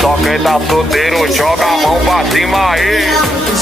Só quem tá solteiro joga a mão pra cima aí.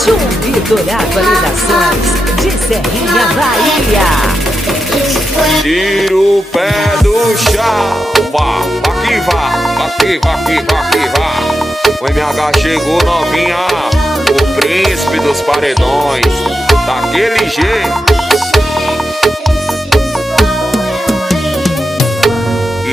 João Vitor Atualizações de Serrinha, Bahia. Tira o pé do chão. Vá, aqui vá, aqui vá, aqui vá, aqui vá. O MH chegou novinha o príncipe dos paredões, daquele jeito.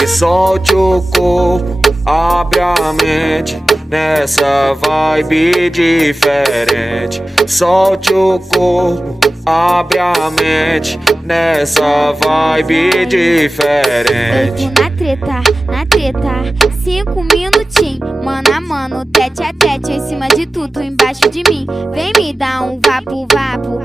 E solte o corpo, abre a mente nessa vibe diferente. Solte o corpo, abre a mente nessa vibe diferente. Na treta, na treta, cinco minutinhos, mano a mano, tete a tete, em cima de tudo, embaixo de mim. Vem me dar um vapo, vapo,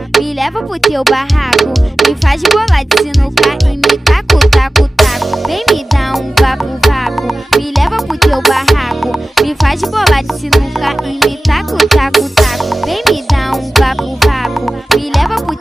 me leva pro teu barraco, me faz de bola de sinuca e me taco, taco, taco. Vem me dar um vapo, vapo, me leva pro teu barraco, me faz de bola de sinuca e me taco, taco, taco.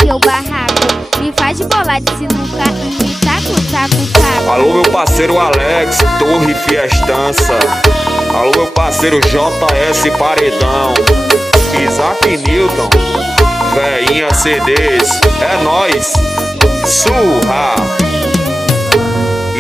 Teu barraco, me faz de bola de sinuca e me taco, taco, taco. Alô, meu parceiro Alex, Torre Fiestança. Alô, meu parceiro JS Paredão. Isaac Newton, Veinha CDs. É nós, surra.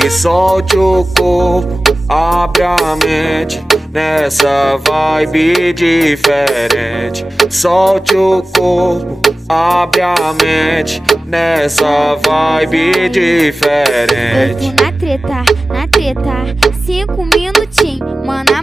Solte o corpo, abre a mente nessa vibe diferente. Solte o corpo, abre a mente nessa vibe diferente. Na treta, na treta, cinco minutinhos, mano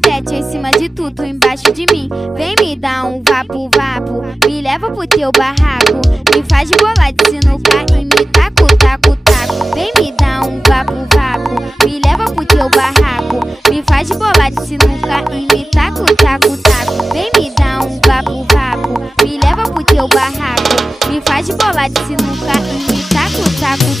tete, em cima de tudo, embaixo de mim. Vem me dar um vapo, vapo, me leva pro teu barraco, me faz de bola de sinuca e me taco, taco, taco. Vem me dar um vapo, vapo, me leva pro teu barraco, me faz de bola de sinuca e me taco, taco, taco. Vem me dar um vapo, vapo, me leva pro teu barraco, me faz de bola de sinuca e me taco, taco,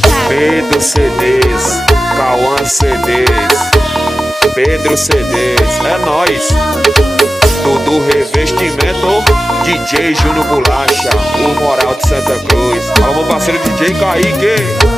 taco. Pedro CDs, Cauã CDs, Pedro CDs, é nós. Tudo revestimento, DJ Júnior Bolacha, o Moral de Santa Cruz. Alô, meu parceiro DJ Kaique.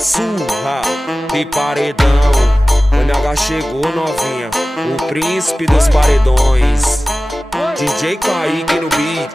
surra de paredão. O NH chegou novinha, o príncipe dos paredões. DJ Kaique no beat,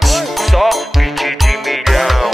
só beat de milhão.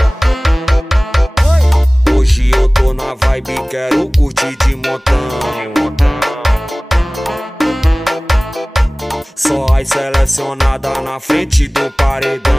Hoje eu tô na vibe, quero curtir de montão. Só as selecionadas na frente do paredão.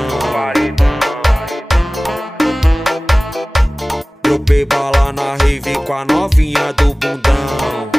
Dropei bala na rave com a novinha do bundão.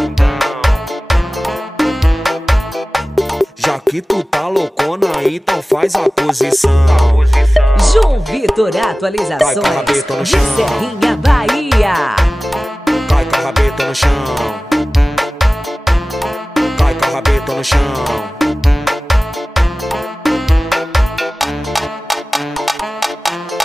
Que tu tá loucona, então faz a posição. João Vitor Atualizações Vai com a rabeta no de chão. Serrinha, Bahia. Cai com a rabeta no chão. Cai com a rabeta no chão.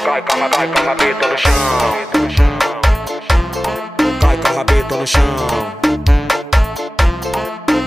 Cai com a, cai com a rabeta no chão. Cai com a no chão.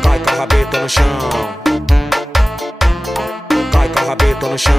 Cai com a rabeta no chão. Rabeta no chão.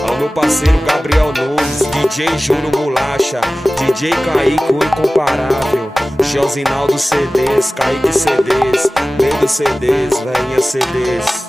Alô, meu parceiro Gabriel Nunes, DJ Júnior Bolacha, DJ Kaique, o incomparável, Josinaldo CDs, Kaique CDs, Medo CDs, Veinha CDs.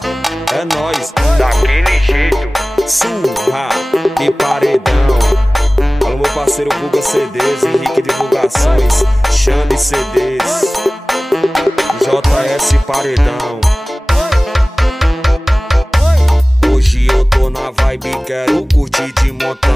É nóis, daquele jeito, surra e paredão. Alô, meu parceiro Guga CDs, Henrique Divulgações, Xande CDs, JS Paredão. Na vibe, quero curtir de montão.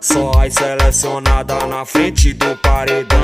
Só as selecionadas na frente do paredão.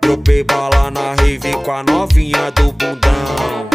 Dropei bala na rave com a novinha do bundão.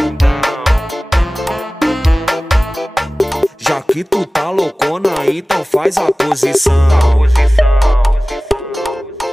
Já que tu tá loucona, então faz a posição.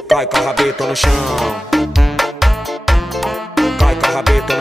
Cai com a rabeta no chão.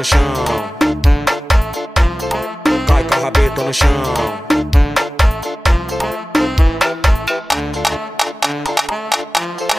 Chão. Cai com a rabeta no chão.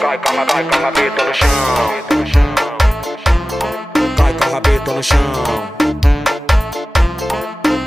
Cai com a, cai com a rabeta no chão. Cai com a rabeta no chão.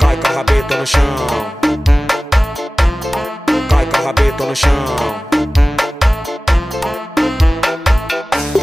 Cai com a rabeta no chão. Cai com a rabeta no chão.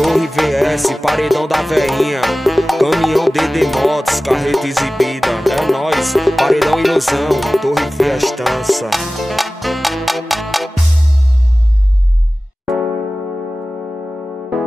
Torre VS, paredão da veinha. Caminhão DD Motos, carreta exibida. É nóis, paredão ilusão, torre festança.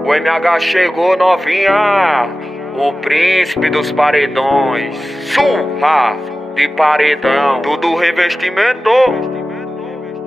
O MH chegou novinha, o príncipe dos paredões. Surra de paredão, tudo revestimento.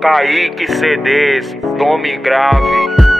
Kaique CDs, tome grave.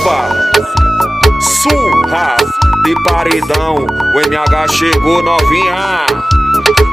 Receba surras de paredão. O MH chegou novinha.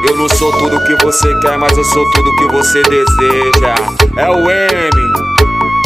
Eu não sou tudo que você quer, mas eu sou tudo que você deseja. É o M.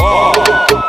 Ó.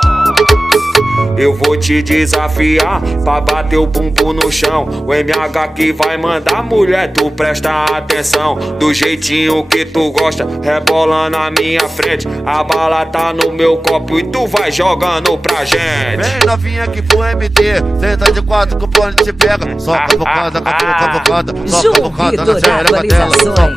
Eu vou te desafiar pra bater o bumbum no chão. O MH que vai mandar mulher, tu presta atenção. Do jeitinho que tu gosta, rebola na minha frente. A bala tá no meu copo e tu vai jogando pra gente. Vem novinha aqui pro MT, senta de quatro que o pone te pega. Só cavocada, cavocada, cavocada, só João cavocada Vitor na xereca dela. Só.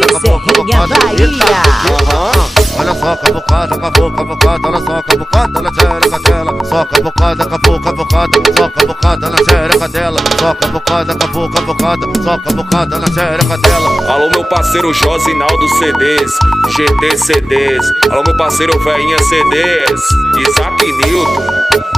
Eita, Bahia. eita, Olha só cavocada, cavou, cavocada, olha só cavocada na xereca dela. Só cavocada, cavou, cavocada, só cavocada na xereca dela. Só cavocada, cavou, cavocada, só cavocada na xereca dela. Alô, meu parceiro Josinaldo CDs, GT CDs. Alô, meu parceiro Veinha CDs, Isaac Newton.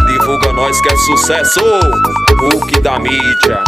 Divulga nós que é sucesso, Hulk da mídia.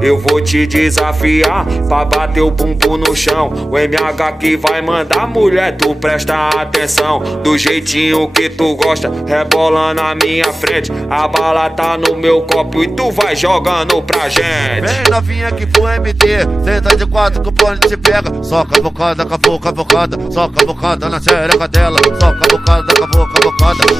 Eu vou te desafiar pra bater o bumbum no chão. O MH que vai mandar mulher, tu presta atenção. Do jeitinho que tu gosta, rebola na minha frente. A bala tá no meu copo e tu vai jogando pra gente. Vem novinha aqui pro MT, senta de quatro que o pone te pega. Só cavocada, cavou, cavocada, só cavocada na xereca dela. Só cavocada, cavou, cavocada.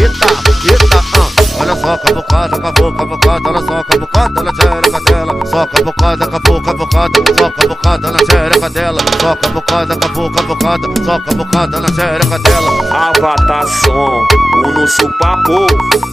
Eita, eita, ah. Olha só cavocada, cavou, cavocada, olha só cavocada na xereca dela. Só cavocada, cavou, cavocada, só cavocada na xereca dela. Só cavocada, cavou, cavocada, só cavocada na xereca dela. Avatar Som, Uno Supapo,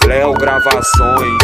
Léo Gravações.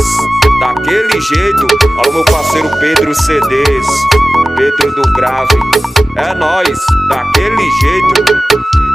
Daquele jeito, alô meu parceiro Pedro CDs, Pedro do Grave. É nós, daquele jeito.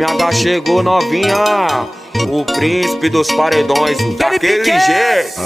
MH chegou novinha, o príncipe dos paredões, daquele jeito.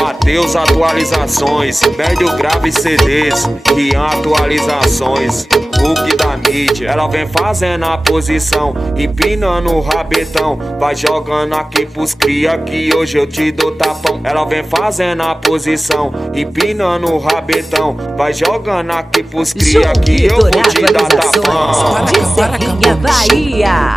Mateus atualizações, médio grave CDs, Rian atualizações, Hulk da mídia. Ela vem fazendo a posição, empinando o rabetão, vai jogando aqui pros cria que hoje eu te dou tapão. Ela vem fazendo a posição, empinando o rabetão, vai jogando aqui pros cria que eu vou te dar tapão. De Serrinha, Bahia.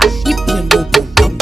Empina o bundão,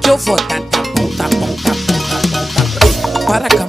que eu vou dar bom, tá bom, tá bom. Para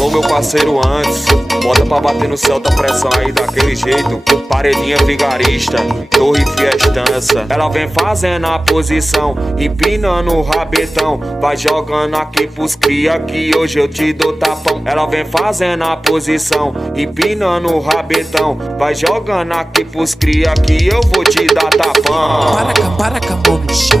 Meu parceiro antes, bota pra bater no céu da pressão aí daquele jeito. Paredinha vigarista, torre fiestança. Ela vem fazendo a posição, empinando o rabetão. Vai jogando aqui pros cria que hoje eu te dou tapão. Ela vem fazendo a posição, empinando o rabetão. Vai jogando aqui pros cria que eu vou te dar tapão. Para para mão no chão.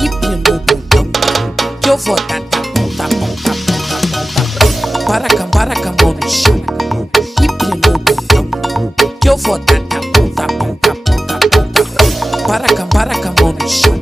Empina o bundão, que eu vou dar tá Para cam, para cam, mão no chão. Empina o bundão, que eu vou dar tá bom, tá bom, tá bom, tá bom, tá bom. Para cam, para cam, mão no chão.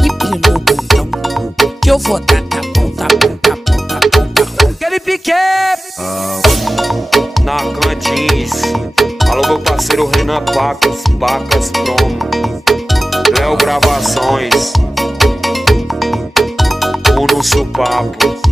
Empina o bundão, que eu vou dar bom, tá bom, tá bom. Aquele pique! na Cantins. Alô, meu parceiro Renan Pacas, Pacas Promo, Léo Gravações, Uno Supapo,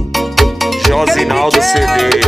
Josinaldo CD.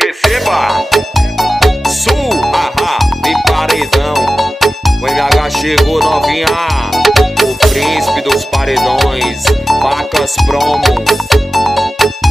Receba! Sul, haha, de paredão. O MH chegou novinha. O príncipe dos paredões. Pacas promo.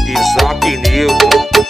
Isaac Newton.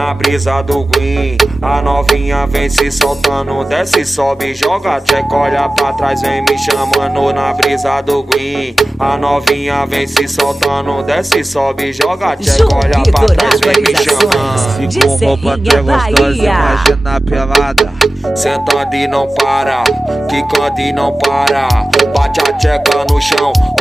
Na brisa do Green, a novinha vem se soltando, desce, sobe, joga, check, olha pra trás, vem me chamando na brisa do Green. A novinha vem se soltando, desce, sobe, joga, check, olha pra trás, vem me chamando. De Se com roupa é Serrinha, gostosa, imagina pelada. Sentando e não para, quicando e não para. Bate a tcheca no chão,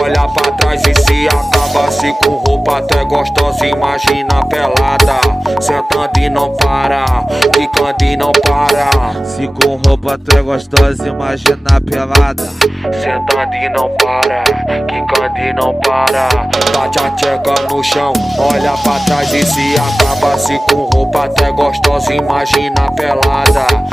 olha pra trás e se acaba. Se com roupa tu é gostosa, imagina pelada. Sentando e não para, quicando e não para. Se com roupa tu é gostosa, imagina pelada. Sentando e não para, quicando e não para. Bate a tcheca no chão, olha pra trás e se acaba. Se com roupa tu é gostosa, imagina pelada.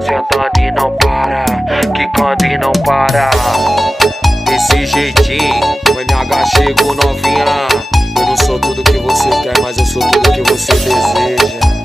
Sentando e não para, quicando e não para. Desse jeitinho, o MH chegou novinha. Eu não sou tudo que você quer, mas eu sou tudo que você deseja.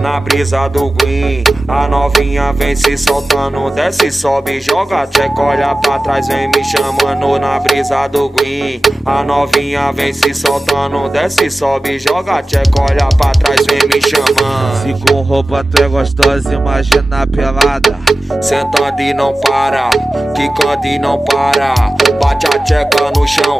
Na brisa do Green, a novinha vem se soltando, desce, sobe, joga, check, olha pra trás, vem me chamando na brisa do Green. A novinha vem se soltando, desce, sobe, joga, check, olha pra trás, vem me chamando. Se com roupa tu é gostosa, imagina pelada. Sentando e não para, quicando e não para. Bate a tcheca no chão,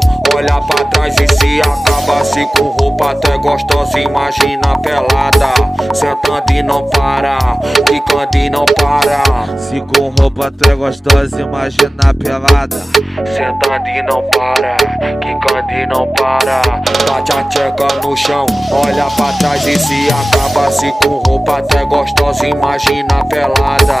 olha pra trás e se acaba. Se com roupa tu é gostosa, imagina pelada. Sentando e não para, quicando e não para. Se com roupa tu é gostosa, imagina pelada. Sentando e não para, quicando e não para. Bate a tcheca no chão, olha pra trás e se acaba. Se com roupa tu é gostosa, imagina pelada.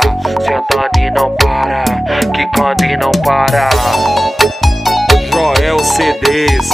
Sentando e não para, quicando e não para. Joel CDs,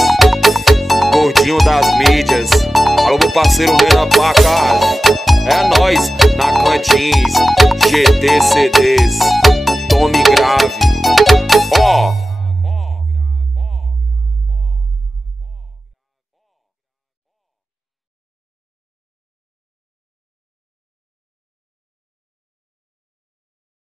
gordinho das mídias. Alô, meu parceiro Renan Pacas. É nóis, na Cantins, GT CDs. Tome grave. Ó. moment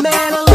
man.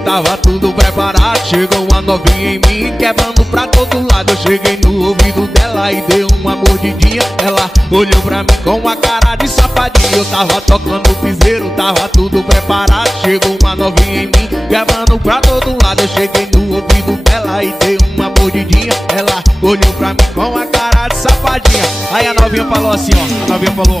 Olhou pra mim com uma cara de safadinha Eu tava tocando o piseiro, tava tudo preparado. Chegou uma novinha em mim, quebrando pra todo lado. Eu cheguei no ouvido dela e dei uma mordidinha. Ela olhou pra mim com uma cara de safadinha. Aí a novinha falou assim, ó, a novinha falou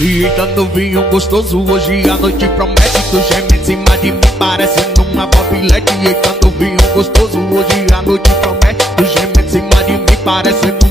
e eita novinho gostoso, hoje a noite promete. Tu geme em cima de mim, parecendo uma mobilete Eita novinho gostoso, hoje a noite promete. Tu geme em cima de mim, parecendo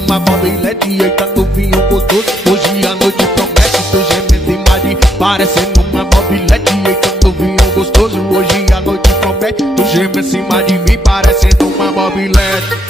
uma mobilete Eita novinho gostoso, hoje a noite promete Tu geme em mim, parecendo uma mobilete Eita novinho gostoso, hoje a noite promete Tu geme em cima de mim, parecendo uma mobilete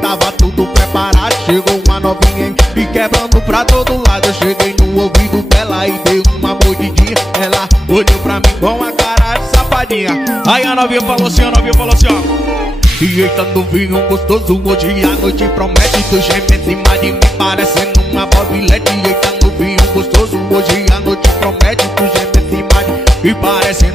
tava tudo preparado. Chegou uma novinha e quebrando pra todo lado. Eu cheguei no ouvido dela e dei uma mordidinha Ela olhou pra mim com uma cara de safadinha. Aí a novinha falou assim, a novinha falou assim, ó. E eita novinho gostoso, hoje? A noite promete Tu geme em cima de mim, parecendo uma mobilete Eita novinho gostoso, hoje? A noite promete Tu geme em cima de mim, parecendo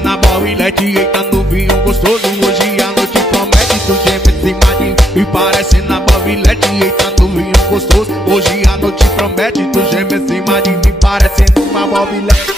uma mobilete Eita novinho gostoso, hoje? A noite promete Tu geme em cima e parecendo uma mobilete Eita novinho gostoso, hoje a noite promete Tu geme em cima de mim, parecendo uma mobilete!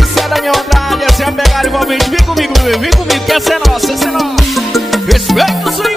Isso é Daniel Andrade, essa é a pegada envolvente. Vem comigo, bebê, vem comigo, que essa é nossa, essa é nossa. Respeita o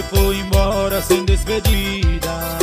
Você foi embora sem despedida.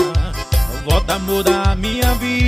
Volta a mudar minha vida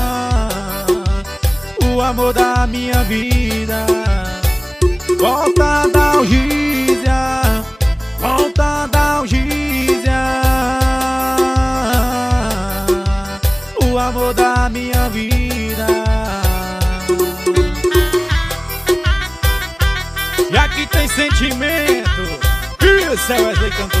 Isso é Wesley cantor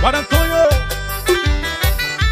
Bora Antônio.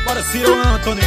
Bora Ciro Antônio.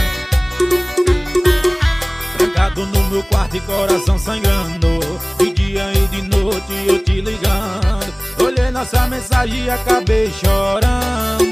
Trancado no meu quarto e coração sangrando. De dia e de noite eu te ligando. Olhei nossa mensagem e acabei chorando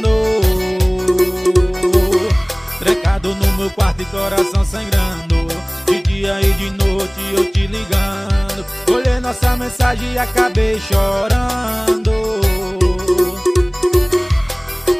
Trancado no meu quarto e coração sangrando. De dia e de noite eu te ligando. Olhei nossa mensagem e acabei chorando.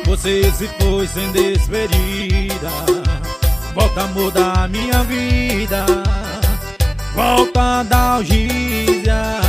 Você se foi sem despedida. Volta a mudar minha vida. Volta da algísia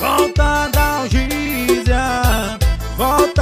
Volta da algísia Volta